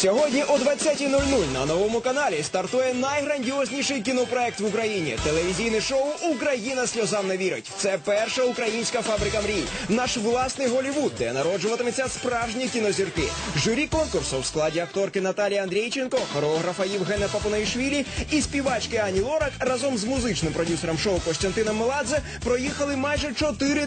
Сьогодні о 20.00 на новому каналі стартує найграндіозніший кінопроект в Україні телевізійне шоу Україна сльозам не вірить. Це перша українська фабрика мрій. Наш власний Голівуд, де народжуватиметься справжні кінозірки. Журі конкурсу в складі акторки Наталії Андрійченко, хореографа Євгена Папунаїшвілі і співачки Ані Лорак разом з музичним продюсером шоу Костянтином Меладзе проїхали майже 4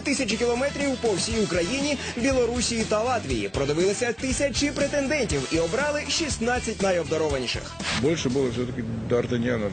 тисячі кілометрів по всій Україні, Білорусі та Латвії. Продивилися тисячі претендентів і обрали 16 найобдарованіших. Больше было все-таки Д'Артаньянов,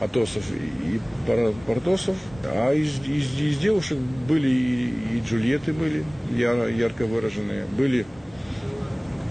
Атосов и Пар- Портосов. А из, из- из девушек были и, и Джульетты были яро- ярко выраженные, были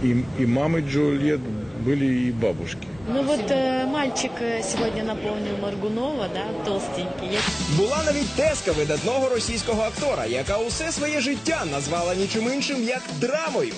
и, и мамы Джульет, были и бабушки. Ну вот э, мальчик э, сегодня напомнил Маргунова, да, толстенький. Я Була навіть теска видатного російського актора, яка усе своє життя назвала нічим іншим як драмою.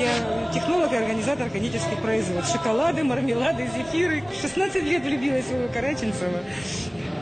Я технолог и организатор кондитерских производств. Шоколады, мармелады, зефиры. 16 лет влюбилась в Караченцева,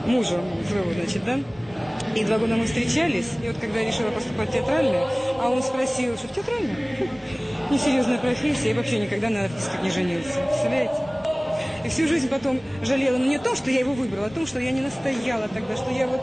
мужа своего, значит, да. И два года мы встречались, и вот когда я решила поступать в театральное, а он спросил, что в театральное? Несерьезная профессия, и вообще никогда на артистах не женился. Представляете? И всю жизнь потом жалела, но не о том, что я его выбрала, а о том, что я не настояла тогда, что я вот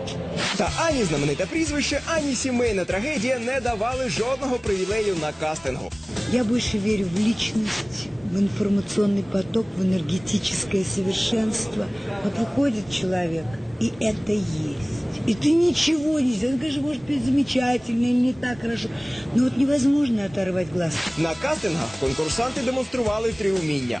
Та ані знамените прізвище, ані сімейна трагедія не давали жодного привілею на кастингу. Я больше верю в личность, в информационный поток, в энергетическое совершенство. Вот выходит человек, и это есть. И ты ничего не сделаешь. Он, конечно, может быть замечательно или не так хорошо. Но вот невозможно оторвать глаз. На кастингах конкурсанти демонстрували три уміння: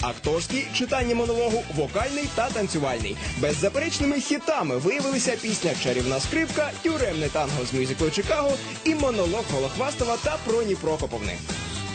акторський, читання монологу, вокальний та танцювальний. Беззаперечними хітами виявилися пісня Чарівна скрипка, тюремне танго з мюзиклу Чикаго і монолог Голохвастова та Проні Прокоповни.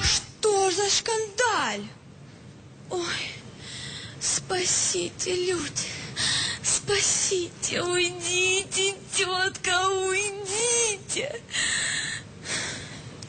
Что за шкандаль? Ой, спасите, люди, спасите, уйдите, тетка, уйдите.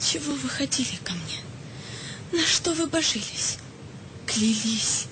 Чего вы ходили ко мне? На что вы божились? Клялись,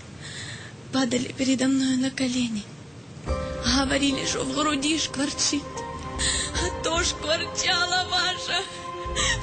падали передо мною на колени. Говорили, что в груди шкварчит, а то шкварчала ваша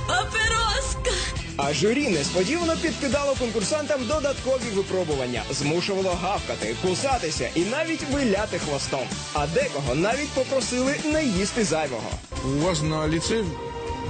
папироска. А журі несподівано підкидало конкурсантам додаткові випробування, змушувало гавкати, кусатися і навіть виляти хвостом. А декого навіть попросили не їсти зайвого. У вас на лице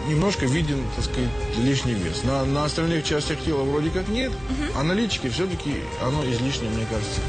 немножко виден, так сказать, лишний вес. На, на остальных частях тела вроде как нет, а на личике все-таки оно излишнее, мне кажется.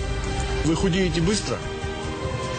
Вы худеете быстро?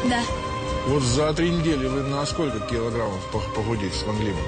Да. Вот за три недели вы на сколько килограммов пох- похудеть смогли бы?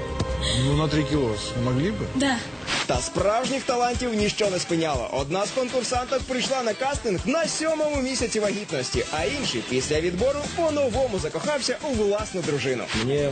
Ну, на три кило смогли бы? Да. Та справжніх талантів ніщо не спиняло. Одна з конкурсанток прийшла на кастинг на сьомому місяці вагітності, а інший після відбору по-новому закохався у власну дружину. Мне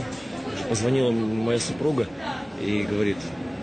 позвонила моя супруга и говорит,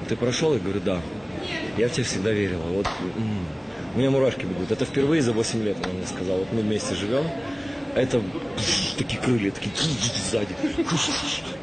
ты прошел? Я говорю, да. Я в тебя всегда верила. Вот м, у меня мурашки бегут. Это впервые за 8 лет она мне сказала. Вот мы вместе живем. Это такие крылья, такие сзади.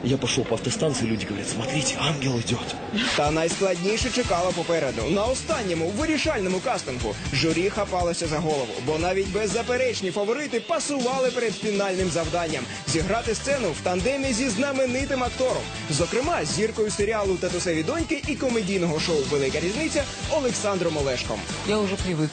Я пошел по автостанции, люди говорят, смотрите, ангел идет. Та найскладніше чекало попереду. На останньому вирішальному кастингу журі хапалося за голову, бо навіть беззаперечні фаворити пасували перед фінальним завданням зіграти сцену в тандемі зі знаменитим актором, зокрема з зіркою серіалу Татусеві доньки і комедійного шоу Велика різниця Олександром Олешком. Я уже привык.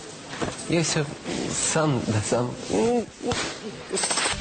Все сам да сам.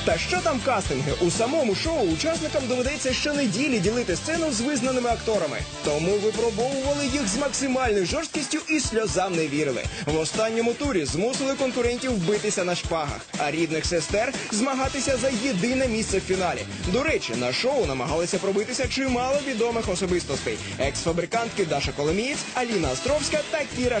Та що там кастинги? У самому шоу учасникам доведеться щонеділі ділити сцену з визнаними акторами. Тому випробовували їх з максимальною жорсткістю і сльозам не вірили. В останньому турі змусили конкурентів битися на шпагах, а рідних сестер змагатися за єдине місце в фіналі. До речі, на шоу намагалися пробитися чимало відомих особистостей: екс-фабрикантки Даша Коломієць, Аліна Островська та Кіра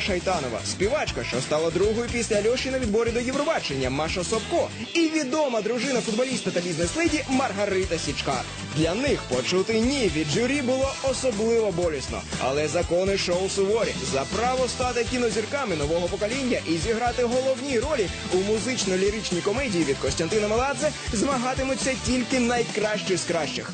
Шайтанова, співачка, що стала другою після Льоші на відборі до Євробачення Маша Собко і відома дружина футболіста та бізнес-леді Маргарита Січкар. Для них почути ні від журі було особливо болісно. Але закони шоу суворі за право стати кінозірками нового покоління і зіграти головні ролі у музично-ліричній комедії від Костянтина Меладзе змагатимуться тільки найкращі з кращих.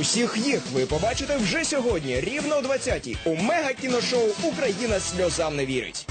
Усіх їх ви побачите вже сьогодні, рівно о 20-й у мега кіношоу Україна сльозам не вірить.